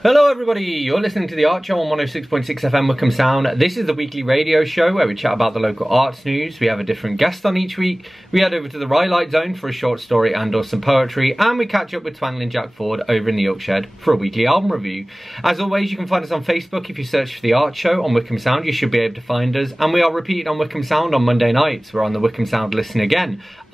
Hello everybody, you're listening to The Arts Show on 106.6 FM Wycombe Sound. This is the weekly radio show where we chat about the local arts news. We have a different guest on each week. We head over to the Rhyolite Zone for a short story and or some poetry. And we catch up with Twangling Jack Ford over in the Oak Shed for a weekly album review. As always, you can find us on Facebook. If you search for The Arts Show on Wycombe Sound, you should be able to find us. And we are repeated on Wycombe Sound on Monday nights. We're on the Wycombe Sound Listen Again,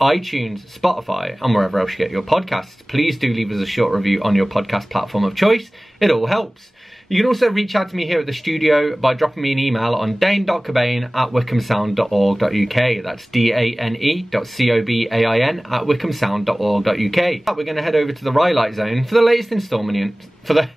iTunes, Spotify, and wherever else you get your podcasts. Please do leave us a short review on your podcast platform of choice. It all helps. You can also reach out to me here at the studio by dropping me an email on dane.cobain at wycombesound.org.uk. That's D-A-N-E dot C-O-B-A-I-N at wycombesound.org.uk. We're going to head over to the Rhyolite Zone for the latest installment, for the,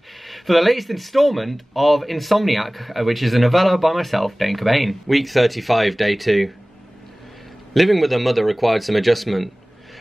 for the latest installment of Insomniac, uh, which is a novella by myself, Dane Cobain. Week 35, day 2. Living with her mother required some adjustment.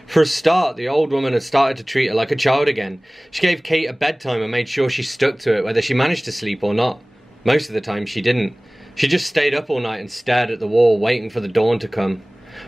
For a start, the old woman had started to treat her like a child again. She gave Kate a bedtime and made sure she stuck to it whether she managed to sleep or not. Most of the time she didn't. She just stayed up all night and stared at the wall, waiting for the dawn to come.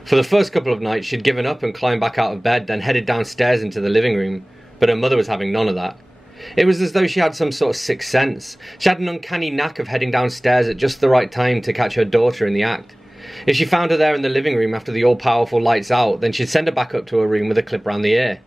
For the first couple of nights, she'd given up and climbed back out of bed, then headed downstairs into the living room. But her mother was having none of that. It was as though she had some sort of sixth sense. She had an uncanny knack of heading downstairs at just the right time to catch her daughter in the act. If she found her there in the living room after the all powerful lights out, then she'd send her back up to her room with a clip round the ear.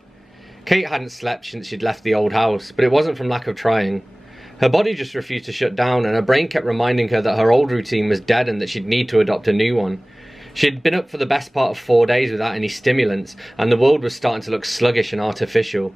Kate hadn't slept since she'd left the old house, but it wasn't from lack of trying. Her body just refused to shut down, and her brain kept reminding her that her old routine was dead and that she'd need to adopt a new one. She'd been up for the best part of four days without any stimulants, and the world was starting to look sluggish and artificial.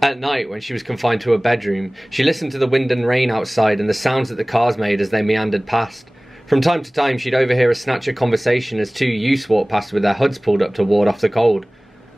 At night, when she was confined to her bedroom, she listened to the wind and rain outside and the sounds that the cars made as they meandered past. From time to time, she'd overhear a snatch of conversation as two youths walked past with their hoods pulled up to ward off the cold.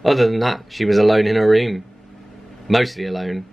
Other than that, she was alone in her room. Mostly alone.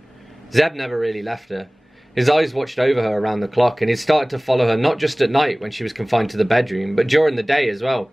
Zeb never really left her. His eyes watched over her around the clock, and he'd started to follow her not just at night when she was confined to the bedroom, but during the day as well.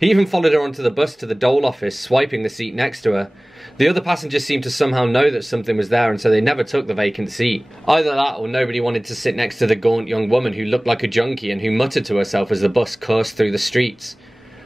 He even followed her onto the bus to the dole office, swiping the seat next to her. The other passengers seemed to somehow know that something was there, and so they never took the vacant seat. Either that, or nobody wanted to sit next to the gaunt young woman who looked like a junkie and who muttered to herself as the bus coursed through the streets.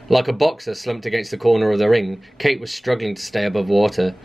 Like a boxer slumped against the corner of the ring, Kate was struggling to stay above water.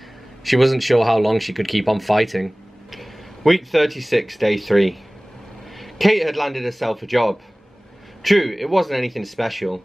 She wasn't sure how long she could keep on fighting. Week 36, day 3. Kate had landed herself a job. True, it wasn't anything special.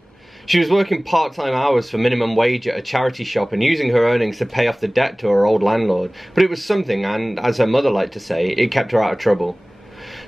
She was working part-time hours for minimum wage at a charity shop and using her earnings to pay off the debt to her old landlord, but it was something and, as her mother liked to say, it kept her out of trouble.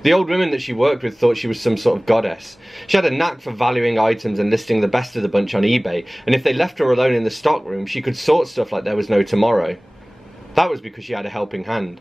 The old women that she worked with thought she was some sort of goddess. She had a knack for valuing items and listing the best of the bunch on eBay, and if they left her alone in the stockroom, she could sort stuff like there was no tomorrow. That was because she had a helping hand.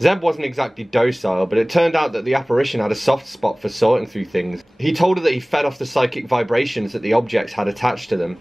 Zeb wasn't exactly docile, but it turned out that the apparition had a soft spot for sorting through things. He told her that he fed off the psychic vibrations that the objects had attached to them.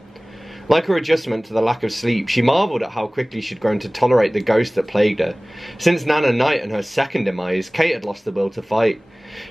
Like her adjustment to the lack of sleep, she marvelled at how quickly she'd grown to tolerate the ghost that plagued her. Since Nana Knight and her second demise, Kate had lost the will to fight.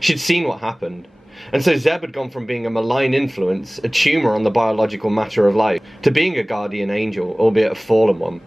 She'd seen what happened. And so Zeb had gone from being a malign influence, a tumour on the biological matter of life, to being a guardian angel, albeit a fallen one.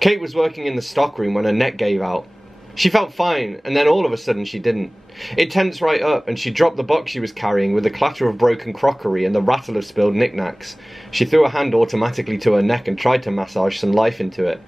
Kate was working in the stockroom when her neck gave out, she felt fine, and then all of a sudden she didn't. It tensed right up, and she dropped the box she was carrying with the clatter of broken crockery and the rattle of spilled knickknacks. She threw her hand automatically to her neck and tried to massage some life into it.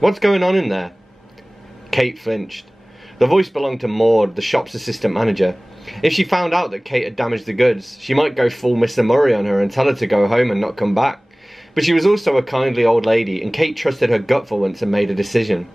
What's going on in there? Kate flinched. The voice belonged to Maud, the shop's assistant manager. If she found out that Kate had damaged the goods, she might go full Mr. Murray on her and tell her to go home and not come back. But she was also a kindly old lady, and Kate trusted her gut for once and made a decision.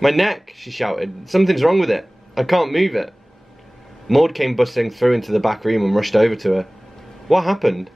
My neck, she shouted. Something's wrong with it. I can't move it. Maud came bustling through into the back room and rushed over to her. What happened?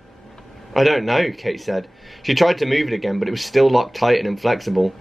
I don't know, Kate said. She tried to move it again, but it was still locked tight and inflexible.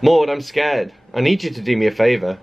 Maud, I'm scared. I need you to do me a favour.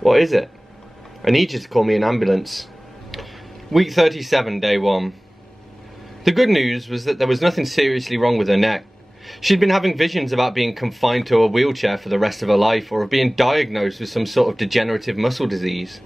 What is it? I need you to call me an ambulance. Week 37, day 1. The good news was that there was nothing seriously wrong with her neck. She'd been having visions about being confined to a wheelchair for the rest of her life or of being diagnosed with some sort of degenerative muscle disease.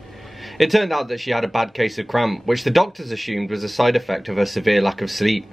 It turned out that she had a bad case of cramp, which the doctors assumed was a side effect of her severe lack of sleep.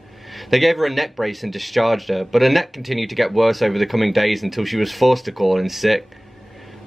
They gave her a neck brace and discharged her, but her neck continued to get worse over the coming days until she was forced to call in sick.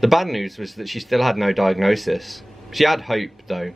The bad news was that she still had no diagnosis. She had hope, though.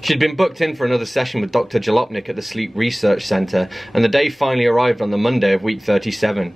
She'd been booked in for another session with Dr. Jalopnik at the Sleep Research Centre, and the day finally arrived on the Monday of week 37.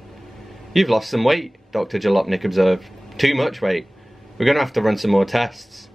You've lost some weight, Dr. Jalopnik observed. Too much weight. We're going to have to run some more tests.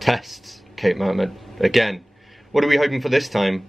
Tests, Kate murmured. Again. What are we hoping for this time?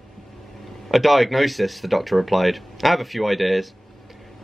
A diagnosis, the doctor replied. I have a few ideas.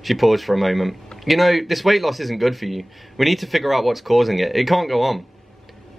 She paused for a moment. You know, this weight loss isn't good for you. We need to figure out what's causing it. It can't go on.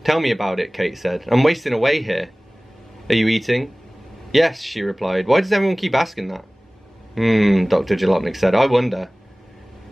Tell me about it, Kate said. I'm wasting away here. Are you eating? Yes, she replied. Why does everyone keep asking that? Hmm, Dr. Jalopnik said. I wonder.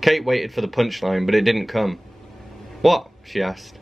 Kate waited for the punchline, but it didn't come. What? she asked.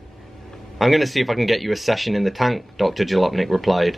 I'm going to see if I can get you a session in the tank, Dr. Jalopnik replied.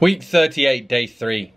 Week 38, day 3.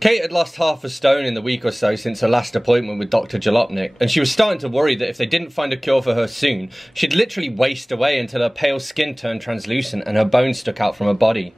Kate had lost half a stone in the week or so since her last appointment with Dr. Jalopnik, and she was starting to worry that if they didn't find a cure for her soon, she'd literally waste away until her pale skin turned translucent and her bones stuck out from her body.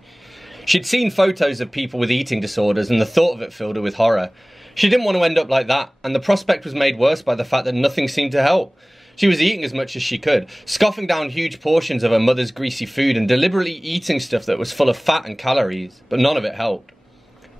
She'd seen photos of people with eating disorders, and the thought of it filled her with horror. She didn't want to end up like that, and the prospect was made worse by the fact that nothing seemed to help. She was eating as much as she could, scoffing down huge portions of her mother's greasy food and deliberately eating stuff that was full of fat and calories, but none of it helped.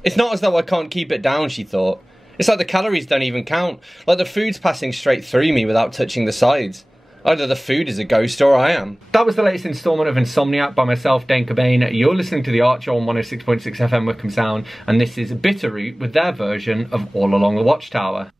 It's not as though I can't keep it down, she thought. It's like the calories don't even count, like the food's passing straight through me without touching the sides. Either the food is a ghost or I am. That was the latest instalment of Insomniac by myself, Dane Cobain. You're listening to The Arts Show on 106.6 FM Wycombe Sound, and this is Bitterroot with their version of All Along the Watchtower.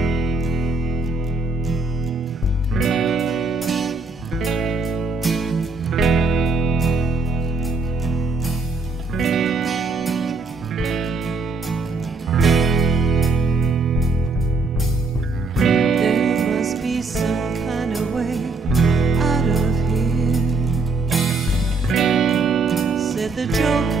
the joke.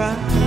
right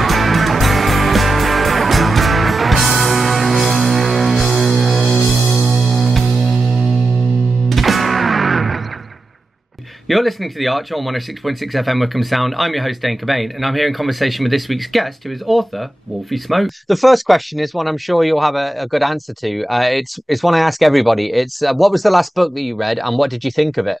You're listening to The Arts Show on 106.6 FM Wycombe Sound. I'm your host, Dane Cobain, and I'm here in conversation with this week's guest, who is author Wolfie Smoke. The first question is one I'm sure you'll have a, a good answer to. Uh, it's, it's one I ask everybody. It's uh, what was the last book that you read, and what did you think of it?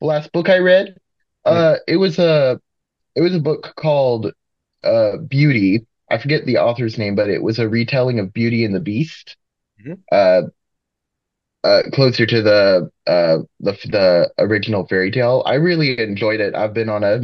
The last book I read, uh, it was a it was a book called uh, Beauty. I forget the author's name, but it was a retelling of Beauty and the Beast. Mm-hmm. Uh, closer to the uh the the original fairy tale. I really enjoyed it. I've been on a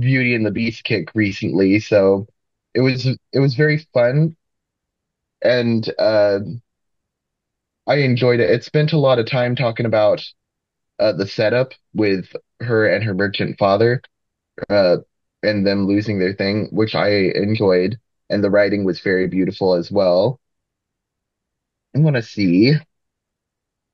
Beauty and the Beast kick recently, so it was it was very fun, and uh, I enjoyed it. It spent a lot of time talking about uh, the setup with her and her merchant father, uh, and them losing their thing, which I enjoyed, and the writing was very beautiful as well. I want to see.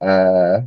Uh,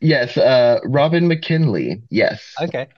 yes, uh, Robin McKinley. Yes. Okay.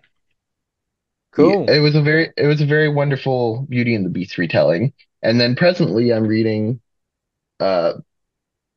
Cool. It was a very, it was a very wonderful Beauty and the Beast retelling. And then presently, I'm reading, uh,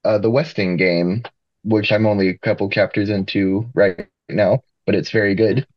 uh, the Westing game, which I'm only a couple chapters into right now, but it's very good.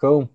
Cool.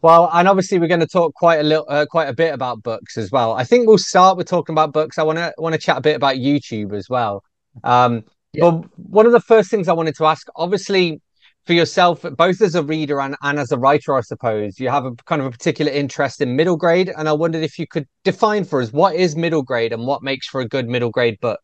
Well, and obviously we're going to talk quite a little, uh, quite a bit about books as well. I think we'll start with talking about books. I want to want to chat a bit about YouTube as well. Um, yeah. But one of the first things I wanted to ask, obviously, for yourself, both as a reader and, and as a writer, I suppose, you have a kind of a particular interest in middle grade. And I wondered if you could define for us what is middle grade and what makes for a good middle grade book.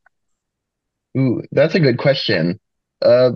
Ooh, that's a good question. Uh,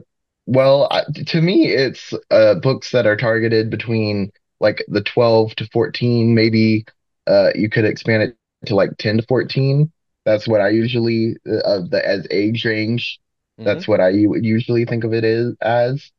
well, to me, it's uh, books that are targeted between like the 12 to 14. Maybe uh, you could expand it to like 10 to 14. That's what I usually, uh, the as age range Mm-hmm. That's what I would usually think of it as. as.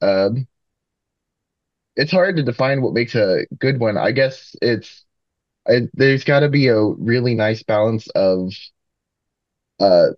Um, it's hard to define what makes a good one. I guess it's there's got to be a really nice balance of uh,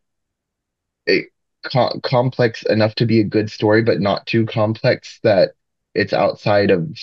a co- complex enough to be a good story, but not too complex that it's outside of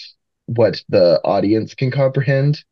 what the audience can comprehend.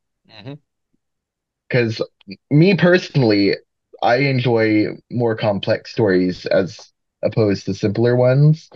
Because mm-hmm. me personally, I enjoy more complex stories as opposed to simpler ones.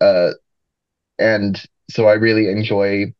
Uh, and so I really enjoy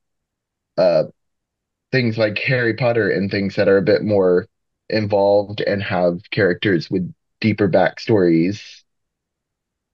uh, things like Harry Potter and things that are a bit more involved and have characters with deeper backstories.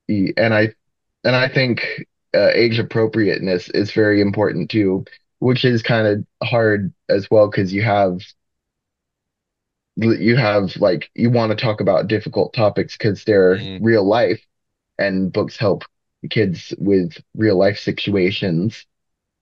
And I and I think uh, age appropriateness is very important too, which is kind of hard as well because you have you have like you want to talk about difficult topics because they're mm. real life and books help kids with real life situations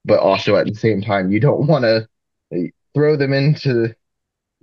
but also at the same time you don't want to throw them into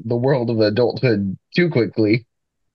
the world of adulthood too quickly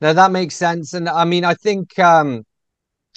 now that makes sense and i mean i think um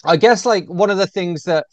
i guess like one of the things that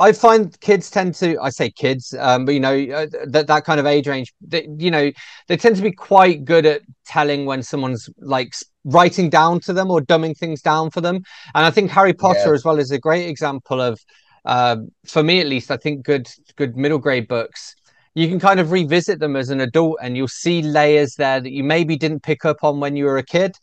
I find kids tend to, I say kids, um, but you know, uh, that, that kind of age range, they, you know, they tend to be quite good at telling when someone's like writing down to them or dumbing things down for them. And I think Harry Potter yeah. as well is a great example of, uh, for me at least, I think good, good middle grade books. You can kind of revisit them as an adult and you'll see layers there that you maybe didn't pick up on when you were a kid.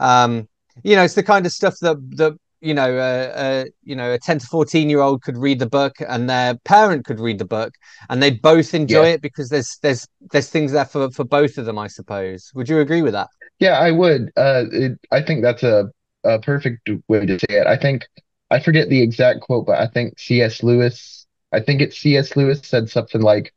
Um, you know, it's the kind of stuff that, that you know, uh, uh, you know, a ten to fourteen year old could read the book, and their parent could read the book, and they both enjoy yeah. it because there's there's there's things there for for both of them, I suppose. Would you agree with that? Yeah, I would. Uh, it, I think that's a a perfect way to say it. I think I forget the exact quote, but I think C.S. Lewis. I think it's C.S. Lewis said something like,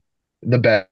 "The best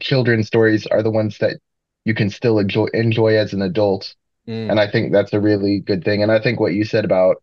children's stories are the ones that you can still enjoy enjoy as an adult." Mm. And I think that's a really good thing. And I think what you said about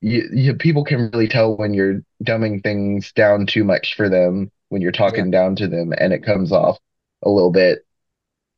you, you, people can really tell when you're dumbing things down too much for them when you're talking yeah. down to them and it comes off a little bit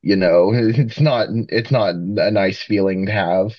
you know it's not it's not a nice feeling to have.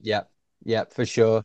Yeah yeah for sure.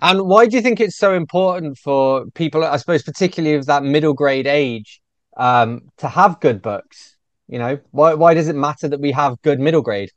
And why do you think it's so important for people i suppose particularly of that middle grade age um to have good books? You know why why does it matter that we have good middle grade?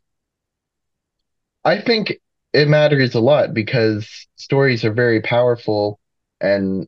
I think it matters a lot because stories are very powerful and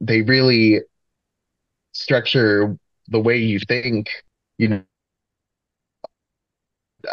they really structure the way you think you know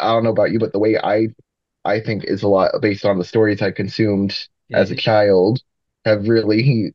i don't know about you but the way i i think is a lot based on the stories i consumed mm-hmm. as a child have really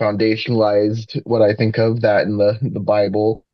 foundationalized what I think of that in the the Bible,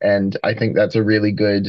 and I think that's a really good.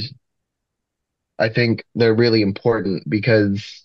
I think they're really important because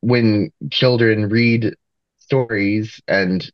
when children read stories and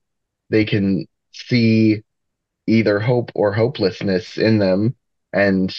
they can see either hope or hopelessness in them, and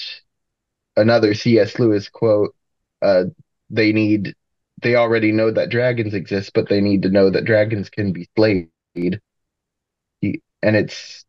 another C.S. Lewis quote, uh, they need they already know that dragons exist, but they need to know that dragons can be slayed. He, and it's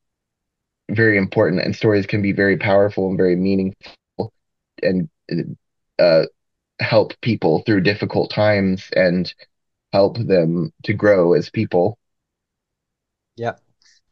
very important, and stories can be very powerful and very meaningful, and uh, help people through difficult times and help them to grow as people. Yeah,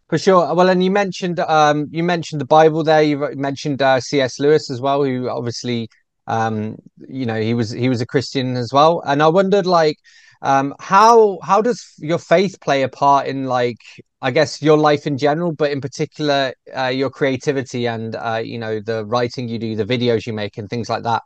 for sure. Well, and you mentioned um, you mentioned the Bible there. You mentioned uh, C.S. Lewis as well, who obviously um, you know he was he was a Christian as well. And I wondered like um, how how does your faith play a part in like I guess your life in general, but in particular uh, your creativity and uh, you know the writing you do, the videos you make, and things like that.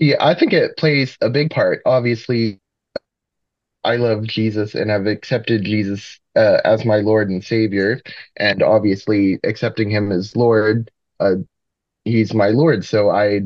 Yeah, I think it plays a big part. Obviously, I love Jesus and I've accepted Jesus uh, as my Lord and Savior, and obviously accepting Him as Lord, uh, He's my Lord. So I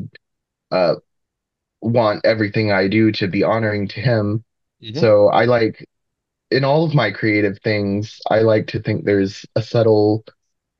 uh, want everything I do to be honoring to Him. Mm-hmm. So I like in all of my creative things, I like to think there's a subtle.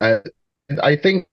I, I think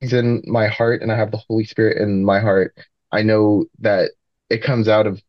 He's in my heart, and I have the Holy Spirit in my heart. I know that it comes out of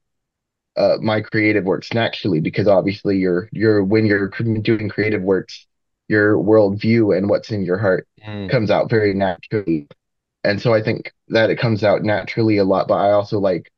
uh, my creative works naturally because obviously you're you're when you're doing creative works, your worldview and what's in your heart mm. comes out very naturally, and so I think that it comes out naturally a lot. But I also like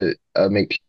to uh, make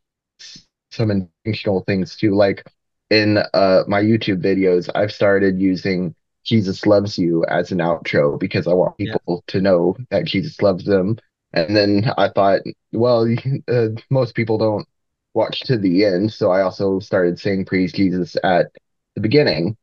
some intentional things too, like in uh, my YouTube videos, I've started using Jesus loves you as an outro because I want people yeah. to know that Jesus loves them. And then I thought, well, uh, most people don't watch to the end, so I also started saying praise Jesus at the beginning.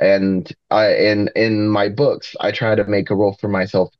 And I in in my books, I try to make a rule for myself.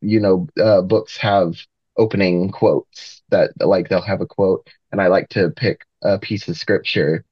You know, uh, books have opening quotes that like they'll have a quote, and I like to pick a piece of scripture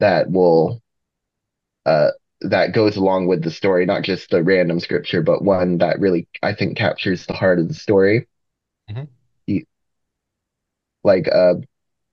that will uh that goes along with the story, not just the random scripture, but one that really I think captures the heart of the story. Mm-hmm. Like uh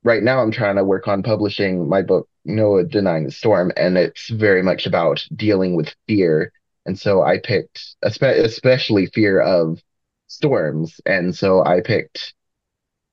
right now I'm trying to work on publishing my book Noah Denying the Storm, and it's very much about dealing with fear. And so I picked especially fear of storms, and so I picked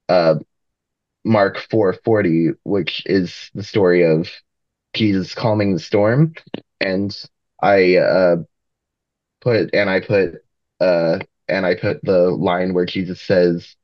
uh Mark 440, which is the story of Jesus calming the storm. And I uh put and I put uh and I put the line where Jesus says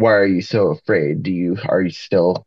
why are you so afraid? Do you are you still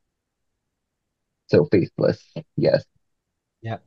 so faithless? Yes. Yeah.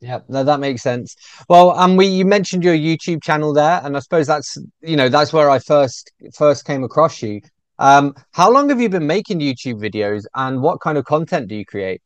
Yeah, no, that makes sense. Well, and um, we you mentioned your YouTube channel there, and I suppose that's you know that's where I first first came across you. Um, how long have you been making YouTube videos, and what kind of content do you create?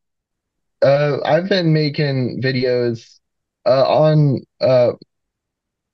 Uh, I've been making videos uh, on uh,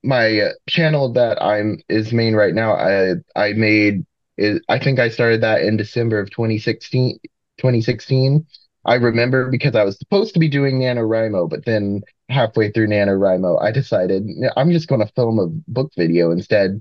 my channel that I'm is main right now. I I made is I think I started that in December of 2016. 2016. I remember because I was supposed to be doing NaNoWriMo, but then halfway through NaNoWriMo, I decided I'm just going to film a book video instead.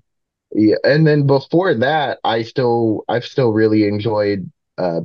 Yeah, and then before that, I still I've still really enjoyed uh,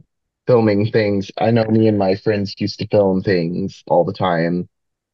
filming things. I know me and my friends used to film things all the time.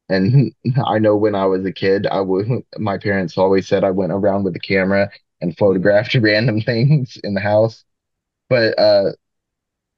And I know when I was a kid, I would my parents always said I went around with the camera and photographed random things in the house. But uh,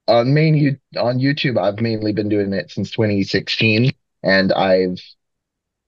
on main you on YouTube, I've mainly been doing it since 2016, and I've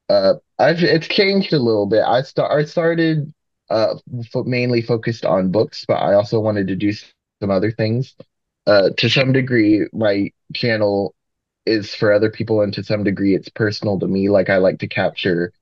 uh, I've it's changed a little bit. I start I started uh fo- mainly focused on books, but I also wanted to do some other things. Uh, to some degree, my channel is for other people, and to some degree, it's personal to me. Like I like to capture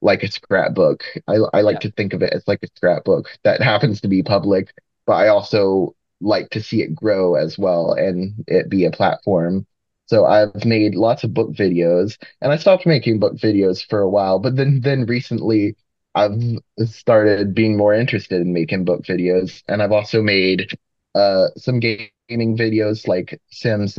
like a scrapbook. I I like yeah. to think of it as like a scrapbook that happens to be public, but I also like to see it grow as well and it be a platform. So I've made lots of book videos and I stopped making book videos for a while, but then then recently I've started being more interested in making book videos and I've also made uh some gaming videos like Sims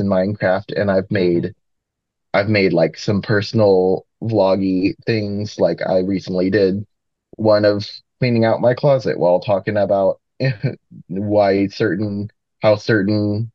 and Minecraft and I've made I've made like some personal vloggy things. Like I recently did one of cleaning out my closet while talking about why certain how certain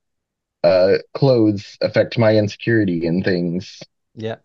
uh clothes affect my insecurity and things. Yeah.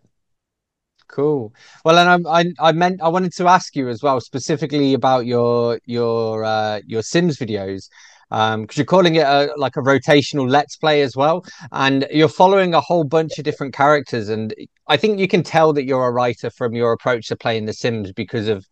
Cool. Well, and I, I, I meant I wanted to ask you as well, specifically about your your uh, your Sims videos, because um, you're calling it a, like a rotational Let's Play as well, and you're following a whole bunch of different characters, and I think you can tell that you're a writer from your approach to playing The Sims because of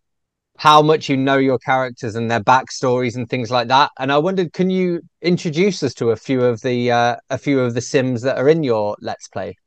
how much you know your characters and their backstories and things like that. And I wondered, can you introduce us to a few of the uh, a few of the Sims that are in your Let's Play?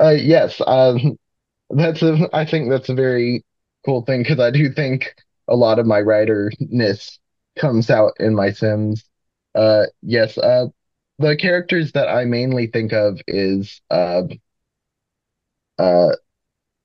Uh, yes, um, that's a. I think that's a very cool thing because I do think a lot of my writerness comes out in my Sims. Uh, yes. Uh, the characters that I mainly think of is uh, uh,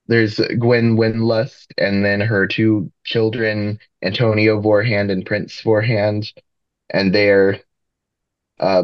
there's Gwen Windlust, and then her two children, Antonio Vorhand and Prince Vorhand, and their uh,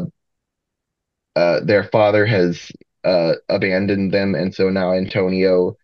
uh, their father has uh, abandoned them, and so now Antonio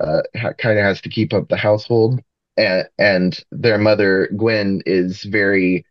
uh, ha- kind of has to keep up the household. And, their mother, Gwen, is very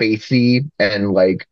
spacey and like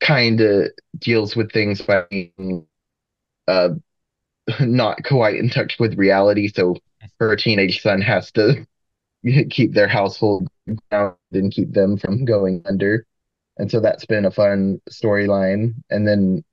kind of deals with things by being uh, not quite in touch with reality. So her teenage son has to keep their household grounded and keep them from going under. And so that's been a fun storyline. And then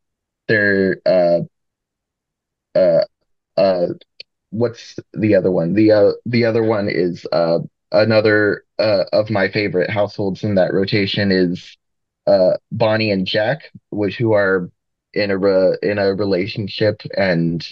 they're uh uh uh what's the other one? The uh the other one is uh another uh of my favorite households in that rotation is uh Bonnie and Jack, which who are in a re- in a relationship and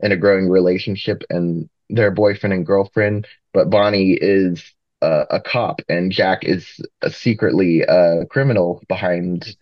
in a growing relationship and their boyfriend and girlfriend, but Bonnie is uh, a cop and Jack is secretly a criminal behind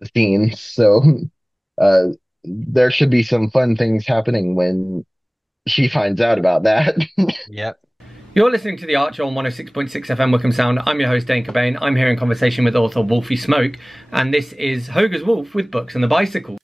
the scenes. So uh, there should be some fun things happening when she finds out about that. yep. You're listening to the Arts Show on 106.6 FM Wycombe Sound. I'm your host, Dane Cobain. I'm here in conversation with author Wolfie Smoke, and this is Hoger's Wolf with Books and the Bicycle.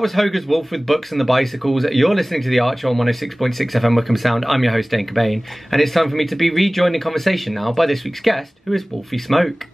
That was Hoger's Wolf with Books and the Bicycles. You're listening to The Arts Show on 106.6 FM Wycombe Sound. I'm your host, Dane Cobain, and it's time for me to be rejoined in conversation now by this week's guest, who is Wolfie Smoke.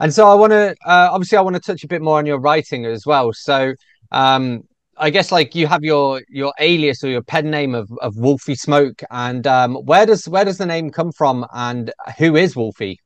And so I want to, uh, obviously, I want to touch a bit more on your writing as well. So, um, I guess like you have your your alias or your pen name of, of Wolfie Smoke, and um, where does where does the name come from, and who is Wolfie?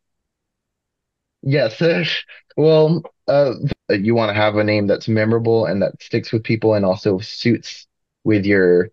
Yes. Well, uh, you want to have a name that's memorable and that sticks with people and also suits with your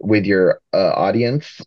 with your uh, audience,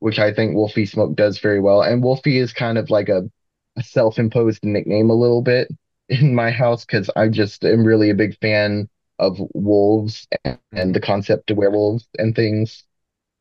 which I think Wolfie Smoke does very well. And Wolfie is kind of like a, a self-imposed nickname a little bit in my house because I just am really a big fan of wolves and, and the concept of werewolves and things.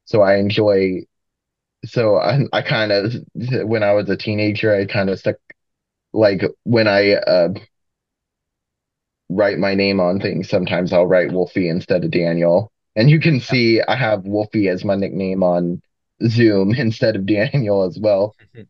So I enjoy. So I I kind of when I was a teenager, I kind of stuck like when I uh write my name on things, sometimes I'll write Wolfie instead of Daniel. And you can see I have Wolfie as my nickname on Zoom instead of Daniel as well.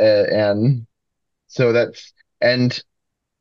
Uh, and so that's and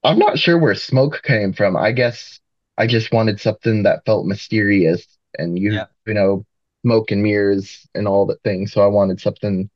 I'm not sure where smoke came from. I guess I just wanted something that felt mysterious and you Yeah. you know smoke and mirrors and all that thing. So I wanted something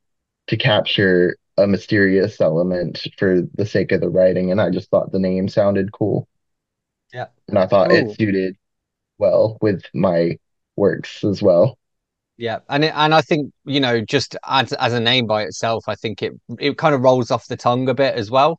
to capture a mysterious element for the sake of the writing, and I just thought the name sounded cool. Yeah. And I thought Cool. it suited well with my works as well. Yeah, and it, and I think you know just as as a name by itself, I think it it kind of rolls off the tongue a bit as well.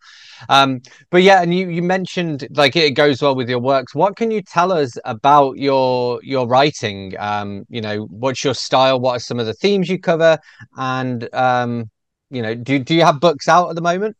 Um, but yeah, and you you mentioned like it goes well with your works. What can you tell us about your your writing? Um, you know, what's your style? What are some of the themes you cover? And um, you know, do do you have books out at the moment?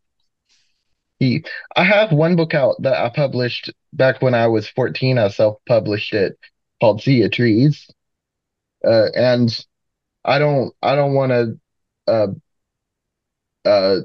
I have one book out that I published back when I was 14. I self-published it called Sea of Trees. Uh, and I don't I don't want to uh uh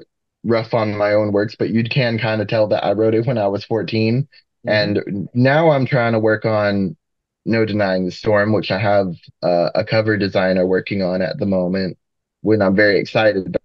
rough on my own works, but you can kind of tell that I wrote it when I was 14. And now I'm trying to work on No Denying the Storm, which I have uh, a cover designer working on at the moment. When I'm very excited about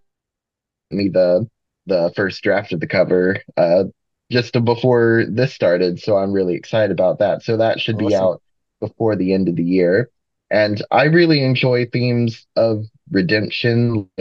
me the the first draft of the cover uh, just before this started, so I'm really excited about that. So that should be out before the end of the year. And I really enjoy themes of redemption, like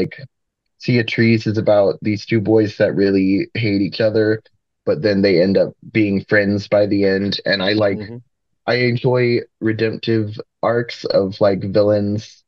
Sea of Trees is about these two boys that really hate each other but then they end up being friends by the end. And I like Mhm. I enjoy redemptive arcs of like villains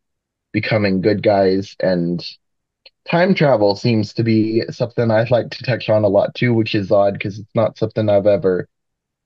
becoming good guys and time travel seems to be something I'd like to touch on a lot too, which is odd because it's not something I've ever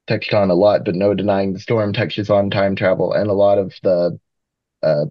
touched on a lot, but no denying the storm touches on time travel and a lot of the uh,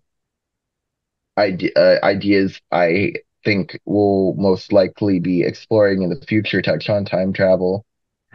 ide uh, ideas I think will most likely be exploring in the future touch on time travel.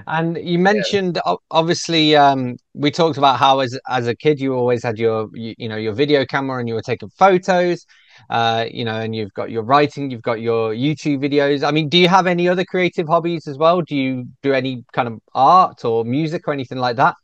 And you mentioned o- obviously um, we talked about how as as a kid you always had your you, you know your video camera and you were taking photos, uh, you know, and you've got your writing, you've got your YouTube videos. I mean, do you have any other creative hobbies as well? Do you do any kind of art or music or anything like that?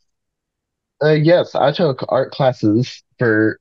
Uh, yes, I took art classes for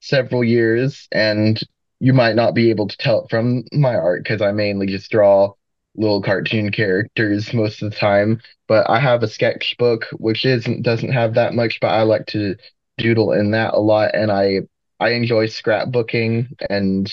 several years, and you might not be able to tell it from my art because I mainly just draw little cartoon characters most of the time. But I have a sketchbook which isn't doesn't have that much, but I like to doodle in that a lot, and I I enjoy scrapbooking and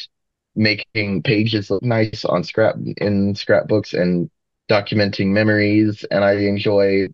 making pages look nice on scrap in scrapbooks and documenting memories, and I enjoy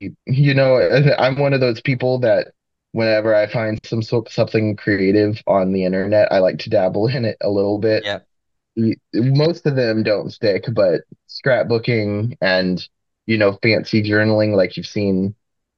you know, I'm one of those people that whenever I find some something creative on the internet, I like to dabble in it a little bit. Yeah. Most of them don't stick, but scrapbooking and, you know, fancy journaling, like you've seen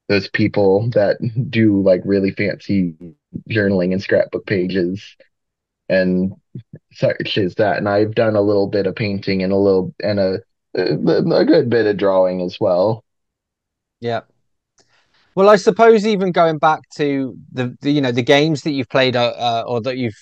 those people that do like really fancy journaling and scrapbook pages and such as that. And I've done a little bit of painting and a little and a a good bit of drawing as well. Yeah. Well, I suppose even going back to the, the you know the games that you've played uh, uh, or that you've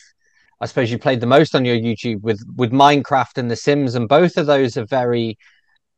I suppose you played the most on your YouTube with with Minecraft and The Sims, and both of those are very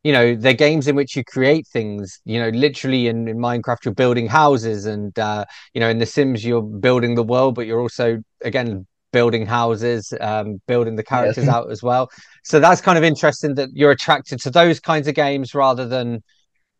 you know they're games in which you create things you know literally in, in minecraft you're building houses and uh you know in the sims you're building the world but you're also again building houses um building the characters Yes. out as well so that's kind of interesting that you're attracted to those kinds of games rather than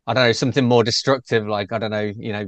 i don't know something more destructive like i don't know you know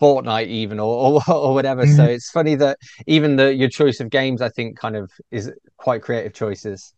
Fortnite even or or, or whatever so Mhm. it's funny that even the your choice of games i think kind of is quite creative choices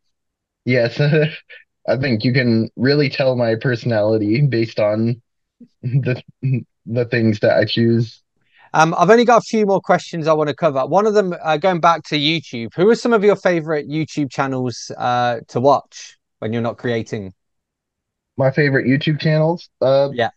Yes, I think you can really tell my personality based on the the things that I choose. Um, I've only got a few more questions I want to cover. One of them, uh, going back to YouTube, who are some of your favorite YouTube channels uh, to watch when you're not creating? My favorite YouTube channels. Uh, Yeah.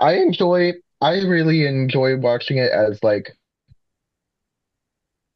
I enjoy. I really enjoy watching it as like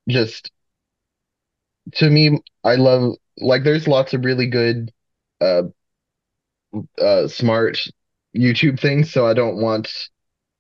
just to me. I love like there's lots of really good, uh, uh, smart YouTube things. So I don't want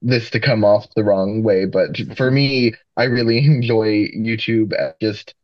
this to come off the wrong way. But for me, I really enjoy YouTube as just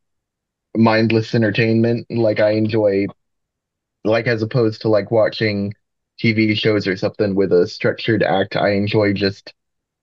mindless entertainment. Like I enjoy, like as opposed to like watching TV shows or something with a structured act, I enjoy just,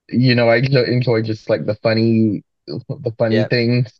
you know, I enjoy just like the funny, the funny Yeah. things.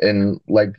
And like,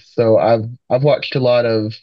so I've I've watched a lot of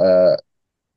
uh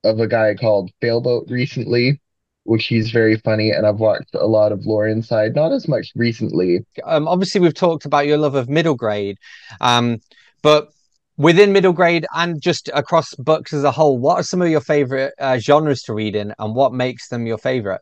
of a guy called Failboat recently, which he's very funny, and I've watched a lot of Lore Inside, not as much recently. Um, obviously, we've talked about your love of middle grade, um, but within middle grade and just across books as a whole, what are some of your favorite uh, genres to read in, and what makes them your favorite?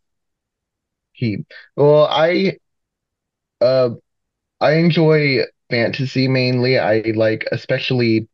He, well, I uh I enjoy fantasy mainly. I like especially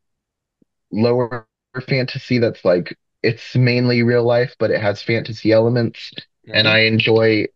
lower fantasy that's like it's mainly real life, but it has fantasy elements. And I enjoy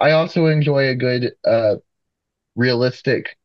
I also enjoy a good uh realistic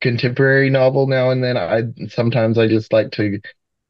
contemporary novel now and then. I sometimes I just like to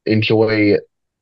enjoy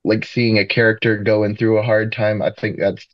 like seeing a character going through a hard time. I think that's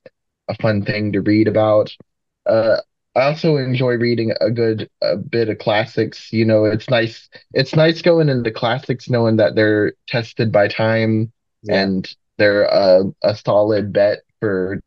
a fun thing to read about. Uh, I also enjoy reading a good a bit of classics. You know, it's nice. It's nice going into classics knowing that they're tested by time Yeah. and they're a, a solid bet for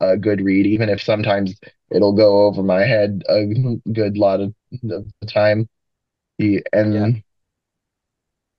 a good read, even if sometimes it'll go over my head a good lot of the time. The- And Yeah.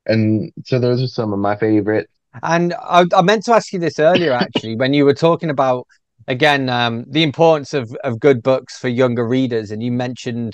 and so those are some of my favorites. And I, I meant to ask you this earlier, actually, when you were talking about again um, the importance of of good books for younger readers, and you mentioned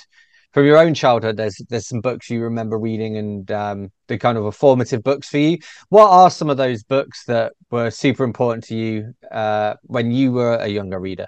from your own childhood, there's there's some books you remember reading and um, the kind of formative books for you. What are some of those books that were super important to you uh, when you were a younger reader?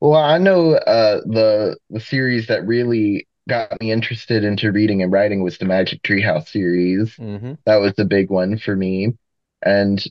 Well, I know uh, the the series that really got me interested into reading and writing was the Magic Tree House series. hmm That was the big one for me, and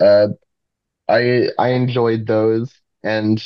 uh, I I enjoyed those, and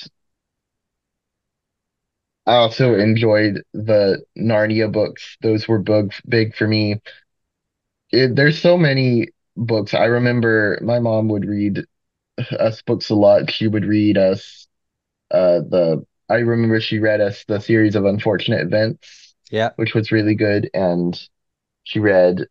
I also enjoyed the Narnia books. Those were big big for me. It, there's so many books. I remember my mom would read us books a lot. She would read us uh the I remember she read us the series of Unfortunate Events, Yeah. which was really good, and she read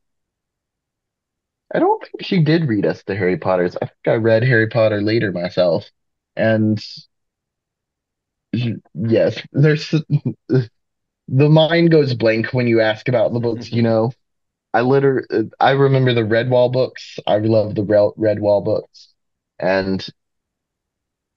I don't think she did read us the Harry Potters. I think I read Harry Potter later myself. And yes, there's the mind goes blank when you ask about the books, you know. I literally I remember the Redwall books. I love the Re- Redwall books. And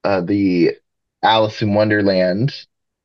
uh the Alice in Wonderland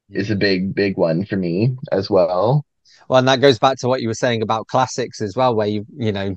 is a big, big one for me as well. Well, and that goes back to what you were saying about classics as well, where you you know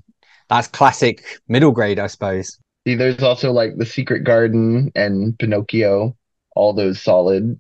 that's classic middle grade, I suppose. See, there's also like The Secret Garden and Pinocchio, all those solid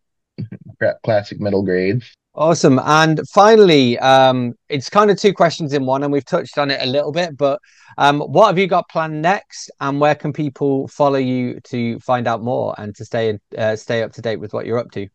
classic middle grades. Awesome. And finally, um, it's kind of two questions in one, and we've touched on it a little bit, but um, what have you got planned next, and where can people follow you to find out more and to stay in, uh, stay up to date with what you're up to?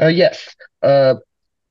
Uh, yes. Uh,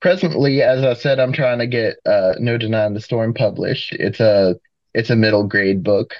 presently, as I said, I'm trying to get uh, No Denying the Storm published. It's a it's a middle grade book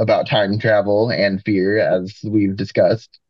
about time travel and fear, as we've discussed.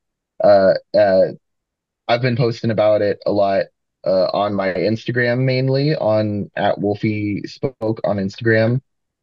Uh, uh, I've been posting about it a lot uh, on my Instagram, mainly on at Wolfie Smoke on Instagram.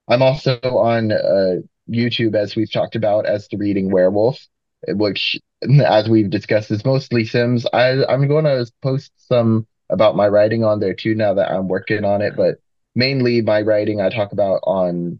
I'm also on uh, YouTube, as we've talked about, as the Reading Werewolf, which, as we've discussed, is mostly Sims. I I'm going to post some about my writing on there too now that I'm working on it, but mainly my writing I talk about on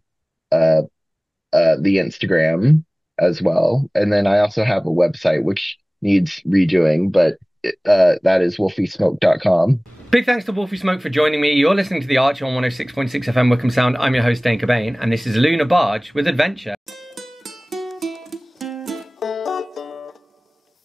uh uh the Instagram as well. And then I also have a website which needs redoing, but uh that is wolfiesmoke.com. Big thanks to Wolfie Smoke for joining me. You're listening to The Arts Show on 106.6 FM Wycombe Sound. I'm your host, Dane Cobain, and this is LunaBarge with Adventure.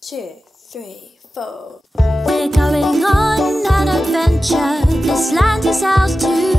two, three, four. We're going on an adventure. This land is ours to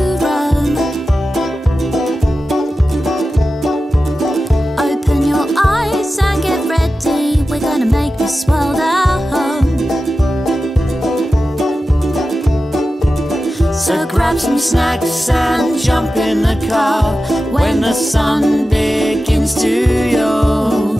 So grab some snacks and jump in the car when the sun begins to yawn.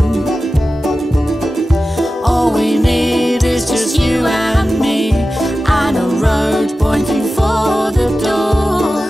All we need is just you and me and a road pointing for the door.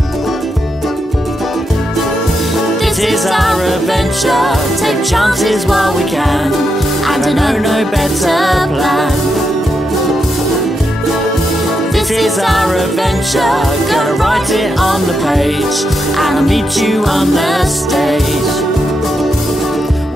This is our adventure. Take chances while we can, and I know no better plan. Is our adventure. Gonna write it on the page, and I'll meet you on the stage.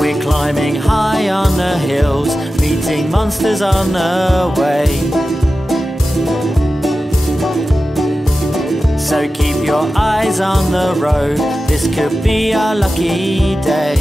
We're climbing high on the hills, meeting monsters on the way. So keep your eyes on the road, this could be our lucky day.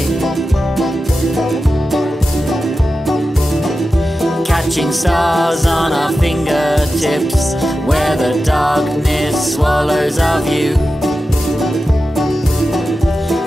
Catching stars on our fingertips, where the darkness swallows our view.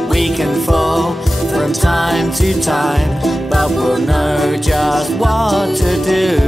We can fall from time to time, but we'll know just what to do.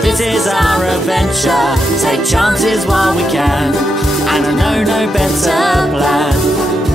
This is our adventure, take chances while we can, and I know no better plan.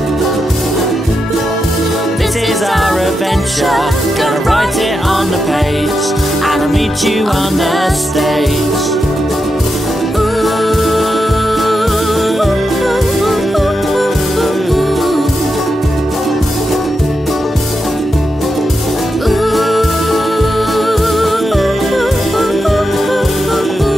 Is our adventure, gonna write it on the page, and I'll meet you on the stage.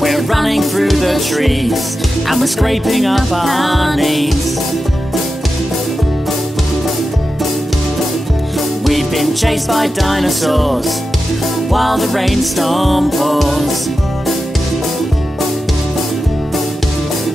We're running through the trees we're scraping up our knees. We've been chased by dinosaurs while the rainstorm pours.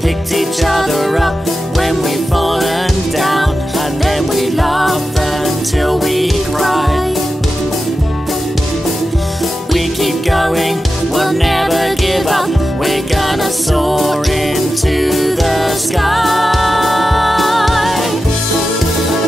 Picked each other up when we've fallen down, and then we laugh until we cry. We're gonna soar into the sky.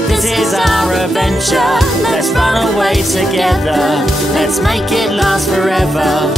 This is our adventure. Let's run away together. Let's make it last forever.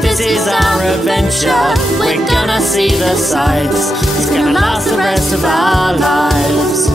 This is our adventure. We're gonna see the sights. It's gonna last the rest of our lives.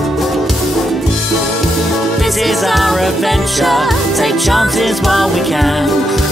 This is our adventure. Take chances while we can.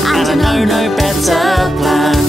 And I know no better plan.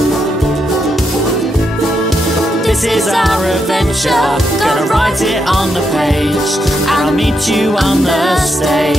This is our adventure. Gonna write it on the page. And I'll meet you on the stage.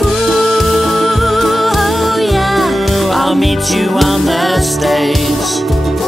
Ooh, oh yeah. I'll meet you on the stage.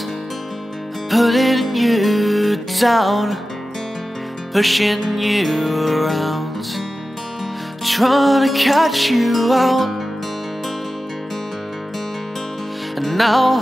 down, pushing you around, trying to catch you out. And now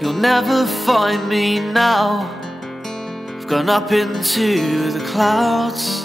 you'll never find me now. I've gone up into the clouds,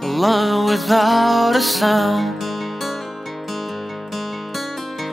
alone without a sound.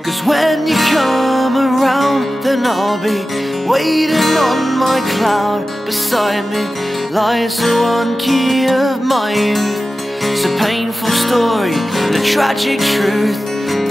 Cause when you come around, then I'll be waiting on my cloud. Beside me lies the one key of my youth. It's a painful story, and a tragic truth.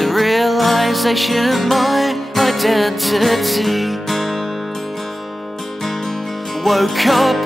The realization of my identity. Woke up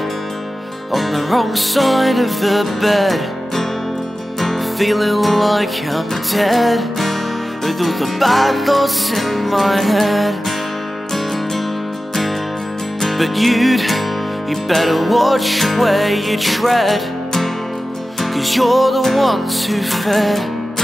on the wrong side of the bed, feeling like I'm dead with all the bad thoughts in my head. But you'd, you better watch where you tread, cause you're the ones who fed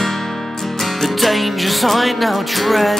the dangers I now dread.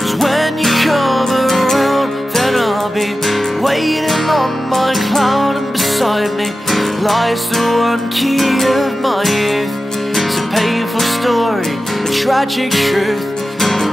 Cause when you come around, then I'll be waiting on my cloud, and beside me lies the one key of my youth. It's a painful story, a tragic truth,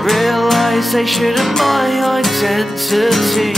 realization of my identity.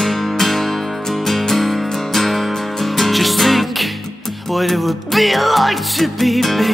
Just think what it would be like to be me.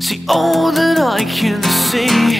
See all that I can see,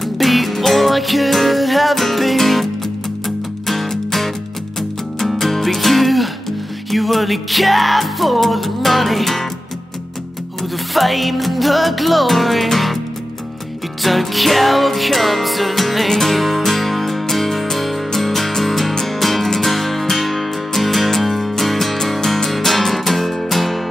and be all I could ever be. But you, you only care for the money. All the fame and the glory. You don't care what comes of me.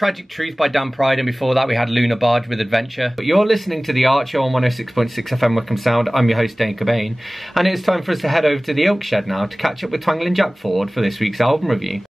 Tragic Truth by Dan Pryde, and before that we had LunaBarge with Adventure. But you're listening to The Art Show on 106.6 FM Wycombe Sound. I'm your host, Dane Cobain, and it's time for us to head over to the Oak Shed now to catch up with Twangling Jack Ford for this week's album review.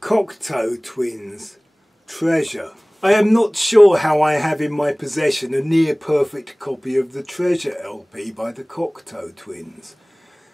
Cocteau Twins. Treasure. I am not sure how I have in my possession a near perfect copy of the Treasure LP by the Cocteau Twins.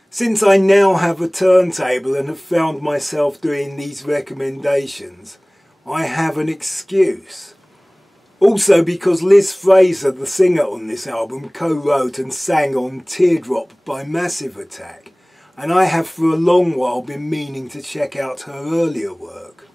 Since I now have a turntable and have found myself doing these recommendations, I have an excuse. Also because Liz Fraser, the singer on this album, co-wrote and sang on Teardrop by Massive Attack, and I have for a long while been meaning to check out her earlier work.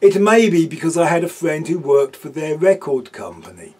It may be because I had a friend who worked for their record company.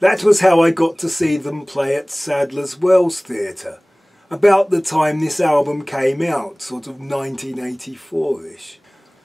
That was how I got to see them play at Sadler's Wells Theatre, about the time this album came out, sort of 1984ish.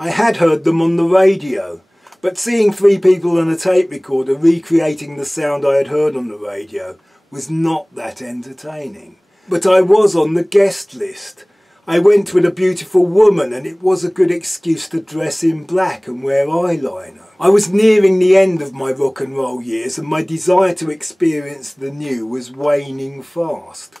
I had heard them on the radio, but seeing three people on a tape recorder recreating the sound I had heard on the radio was not that entertaining. But I was on the guest list. I went with a beautiful woman and it was a good excuse to dress in black and wear eyeliner. I was nearing the end of my rock and roll years and my desire to experience the new was waning fast.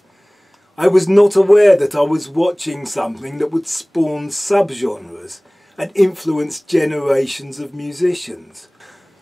I was not aware that I was watching something that would spawn subgenres and influenced generations of musicians.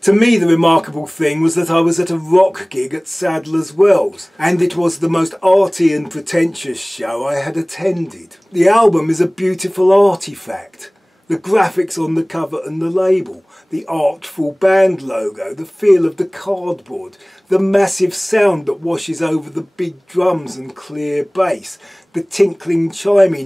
To me, the remarkable thing was that I was at a rock gig at Sadler's Wells, and it was the most arty and pretentious show I had attended. The album is a beautiful artifact. The graphics on the cover and the label, the artful band logo, the feel of the cardboard, the massive sound that washes over the big drums and clear bass, the tinkling chimey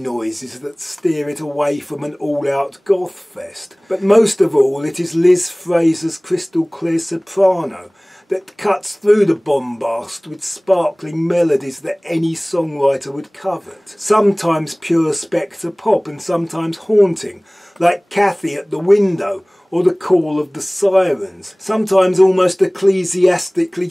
noises that steer it away from an all-out goth fest. But most of all, it is Liz Fraser's crystal clear soprano that cuts through the bombast with sparkling melodies that any songwriter would covet. Sometimes pure spectre pop and sometimes haunting, like Kathy at the window or the call of the sirens, sometimes almost ecclesiastically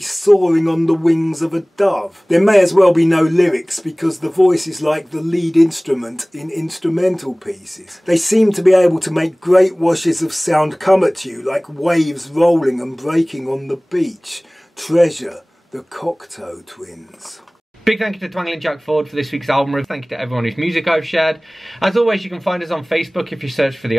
soaring on the wings of a dove. There may as well be no lyrics because the voice is like the lead instrument in instrumental pieces. They seem to be able to make great washes of sound come at you like waves rolling and breaking on the beach. Treasure, the Cocteau Twins. Big thank you to Twangling Jack Ford for this week's album review. Thank you to everyone whose music I've shared. As always, you can find us on Facebook. If you search for The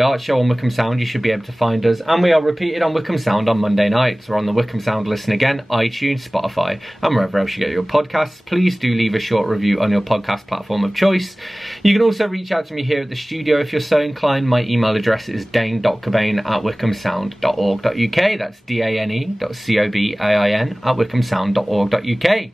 Art Show on Wycombe Sound, you should be able to find us. And we are repeated on Wycombe Sound on Monday nights. We're on the Wycombe Sound Listen Again, iTunes, Spotify, and wherever else you get your podcasts. Please do leave a short review on your podcast platform of choice. You can also reach out to me here at the studio if you're so inclined. My email address is dane.cobain at wycombesound.org.uk. That's D-A-N-E dot C-O-B-A-I-N at wycombesound.org.uk.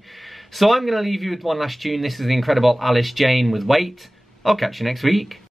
So I'm going to leave you with one last tune. This is the incredible Alice Jane with Wait. I'll catch you next week.